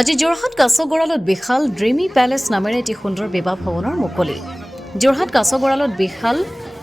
আজি যোৰহাট কাছগড়ালত বিশাল ড্ৰিমি পেলেচ নামেৰে এটি সুন্দৰ বিবাহ ভৱনৰ মুকলি। যোৰহাট কাছগড়ালত বিশাল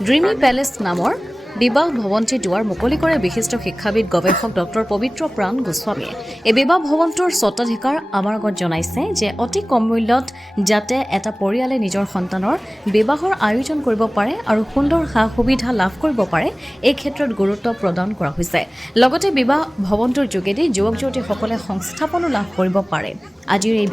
ড্ৰিমি পেলেচ নামৰ বিবাহ ভৱনটি দুৱাৰ মুকলি কৰে বিশিষ্ট শিক্ষাবিদ গৱেষক ডক্টৰ পবিত্ৰ প্ৰাণ গোস্বামীয়ে। এই বিবাহ ভৱনটোৰ স্বত্বাধিকাৰ আমাৰ আগত জনাইছে যে অতি কম মূল্যত যাতে এটা পৰিয়ালে নিজৰ সন্তানৰ বিবাহৰ আয়োজন কৰিব পাৰে আৰু সুন্দৰ সা সুবিধা লাভ কৰিব পাৰে, এই ক্ষেত্ৰত গুৰুত্ব প্ৰদান কৰা হৈছে। লগতে বিবাহ ভৱনটোৰ যোগেদি যুৱক যুৱতীসকলে সংস্থাপনো লাভ কৰিব পাৰে। আজিৰ এই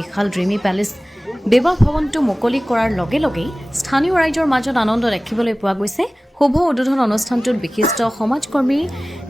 বিশাল ড্ৰিমি পেলেচ বিবাহ ভৱনটো মুকলি কৰাৰ লগে লগেই স্থানীয় ৰাইজৰ মাজত আনন্দ দেখিবলৈ পোৱা গৈছে। শুভ উদ্বোধন অনুষ্ঠানটোত বিশিষ্ট সমাজকৰ্মী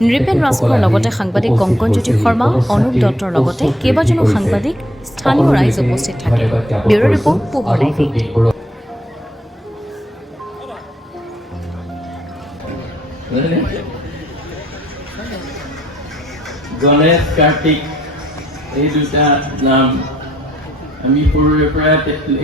নৃপেন ৰাজখোৱাৰ লগতে সাংবাদিক কংকনজ্যোতি শৰ্মা, অনুপ দত্তৰ লগতে কেইবাজনো সাংবাদিক স্থানীয় ৰাইজ উপস্থিত থাকে। ব্যুৰ' ৰিপৰ্ট পোহৰ গণেশ কাৰ্তিক, এই দুটা নাম আমি সৰুৰে পৰা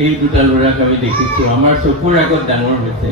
এই দুটা ল'ৰাক আমি দেখিছোঁ। আমাৰ চকুৰ আগত ডাঙৰ হৈছে।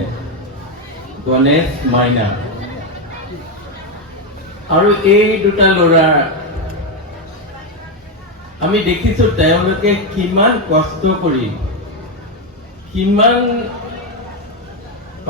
গণেশ মাইনা। আৰু এই দুটা ল'ৰা, আমি দেখিছোঁ তেওঁলোকে কিমান কষ্ট কৰি, কিমান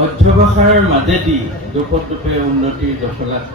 অধ্যৱসায়ৰ মাজেদি দোপত দোপে উন্নতিৰ দফলাত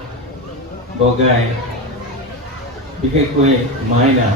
বগাই, বিশেষকৈ মাইনা,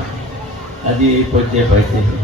আজি এই পৰ্যায় পাইছেহি।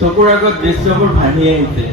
চকুৰ আগত দৃশ্যবোৰ ভাঙি আহিছে।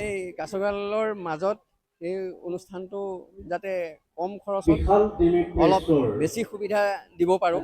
এই কাছগালৰ মাজত এই অনুষ্ঠানটো যাতে কম খৰচত অলপ বেছি সুবিধা দিব পাৰোঁ।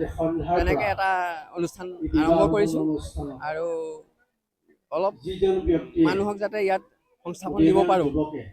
তেনেকৈ এটা অনুষ্ঠান আৰম্ভ কৰিছোঁ। আৰু অলপ মানুহক যাতে ইয়াত সংস্থাপন দিব পাৰোঁ।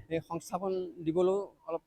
সেই সংস্থাপন দিবলৈও অলপ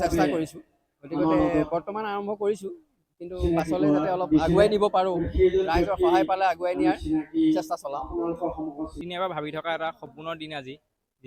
চেষ্টা কৰিছোঁ। গতিকে বৰ্তমান আৰম্ভ কৰিছোঁ। কিন্তু পাছলৈ যাতে অলপ আগুৱাই নিব পাৰোঁ। ৰাইজৰ সহায় পালে আগুৱাই নিয়াৰ চেষ্টা চলাম দিনীয়া পৰা ভাবি থকা এটা সপোনৰ দিন আজি।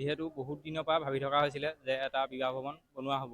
যিহেতু বহুত দিনৰ পৰা ভাবি থকা হৈছিলে যে এটা বিবাহ ভৱন বনোৱা হ'ব।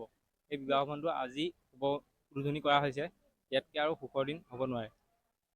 এই বিবাহ ভৱনটো আজি শুভ উদ্বোধনী কৰা হৈছে। ইয়াতকৈ আৰু সুখৰ দিন হ'ব নোৱাৰে।